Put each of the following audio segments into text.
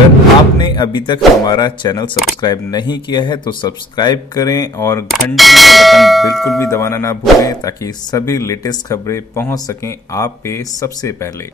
अगर आपने अभी तक हमारा चैनल सब्सक्राइब नहीं किया है तो सब्सक्राइब करें और घंटी का बटन बिल्कुल भी दबाना ना भूलें, ताकि सभी लेटेस्ट खबरें पहुँच सकें आप पे सबसे पहले।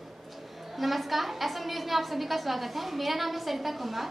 नमस्कार एसएम न्यूज़ में आप सभी का स्वागत है। मेरा नाम है सरिता कुमार।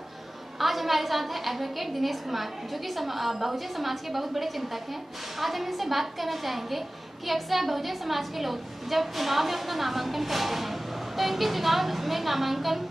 आज हमारे साथ है एडवोकेट दिनेश कुमार, जो कि बहुजन समाज के बहुत बड़े चिंतक हैं। आज हम इनसे बात करना चाहेंगे कि अक्सर बहुजन समाज के लोग जब चुनाव में अपना नामांकन करते हैं तो इनके चुनाव में नामांकन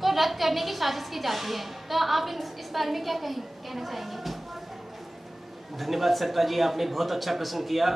को रद्द करने की साजिश की जाती है। तो आप इस बारे में क्या कहें, कहना चाहेंगे? धन्यवाद सत्ता जी, आपने बहुत अच्छा प्रश्न किया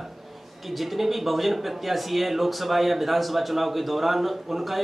कि जितने भी बहुजन प्रत्याशी है, लोकसभा या विधानसभा चुनाव के दौरान, उनका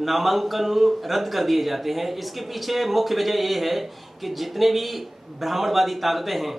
नामांकन रद्द कर दिए जाते हैं। इसके पीछे मुख्य वजह ये है कि जितने भी ब्राह्मणवादी ताकतें हैं,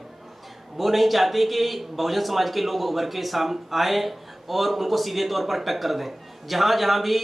वो नहीं चाहते कि बहुजन समाज के लोग उभर के साम, आए और उनको सीधे तौर पर टक्कर दें। जहाँ जहाँ भी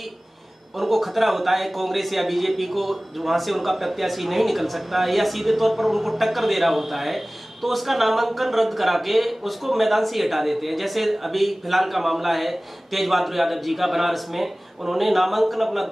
उनको खतरा होता है, कांग्रेस या बीजेपी को, जो वहाँ से उनका प्रत्याशी नहीं निकल सकता या सीधे तौर पर उनको टक्कर दे रहा होता है तो उसका नामांकन रद्द करा के उसको मैदान से हटा देते हैं। जैसे अभी फ़िलहाल का मामला है तेज बहादुर यादव जी का बनारस में, उन्होंने नामांकन अपना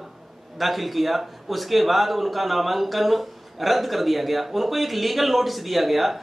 दाखिल किया, उसके बाद उनका नामांकन रद्द कर दिया गया। उनको एक लीगल नोटिस दिया गया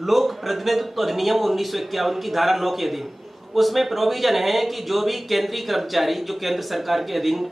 लोक प्रतिनिधित्व अधिनियम उन्नीस सौ इक्यावन की धारा नौ के अधीन। उसमें प्रोविज़न है कि जो भी केंद्रीय कर्मचारी, जो केंद्र सरकार के अधीन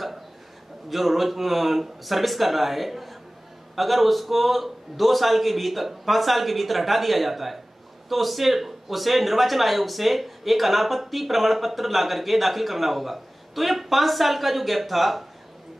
जो रोज सर्विस कर रहा है, अगर उसको दो साल के भीतर, पाँच साल के भीतर हटा दिया जाता है तो उससे, उसे निर्वाचन आयोग से एक अनापत्ति प्रमाण पत्र ला करके दाखिल करना होगा। तो ये पाँच साल का जो गैप था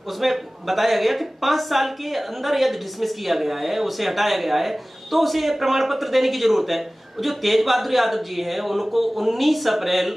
उसमें बताया गया कि पाँच साल के अंदर यदि डिसमिस किया गया है, उसे हटाया गया है तो उसे प्रमाण पत्र देने की ज़रूरत है। जो तेज बहादुर यादव जी हैं, उनको 19 अप्रैल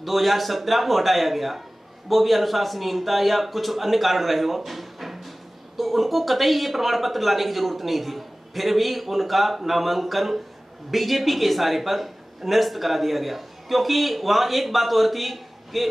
2017 को हटाया गया। वो भी अनुशासनहीनता या कुछ अन्य कारण रहे हो। तो उनको कतई ये प्रमाण पत्र लाने की ज़रूरत नहीं थी। फिर भी उनका नामांकन बीजेपी के इशारे पर निरस्त करा दिया गया। क्योंकि वहाँ एक बात और थी कि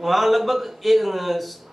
वहाँ लगभग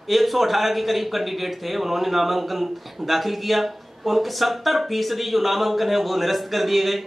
एक सौ अठारह के करीब कैंडिडेट थे, उन्होंने नामांकन दाखिल किया। उनके सत्तर फ़ीसदी जो नामांकन है, वो निरस्त कर दिए गए।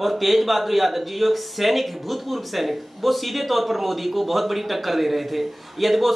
और तेज बहादुर यादव जी, जो एक सैनिक है, भूतपूर्व सैनिक, वो सीधे तौर पर मोदी को बहुत बड़ी टक्कर दे रहे थे। यदि वो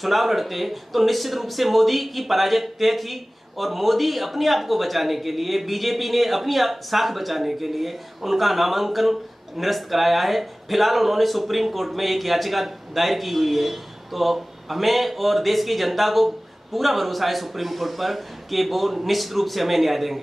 चुनाव लड़ते तो निश्चित रूप से मोदी की पराजय तय थी। और मोदी अपने आप को बचाने के लिए, बीजेपी ने अपनी साख बचाने के लिए उनका नामांकन निरस्त कराया है। फ़िलहाल उन्होंने सुप्रीम कोर्ट में एक याचिका दायर की हुई है। तो हमें और देश की जनता को पूरा भरोसा है सुप्रीम कोर्ट पर कि वो निश्चित रूप से हमें न्याय देंगे।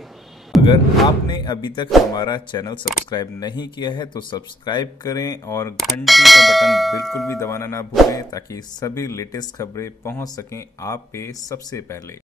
अगर आपने अभी तक हमारा चैनल सब्सक्राइब नहीं किया है तो सब्सक्राइब करें और घंटी का बटन बिल्कुल भी दबाना ना भूलें ताकि सभी लेटेस्ट खबरें पहुँच सकें आप पे सबसे पहले।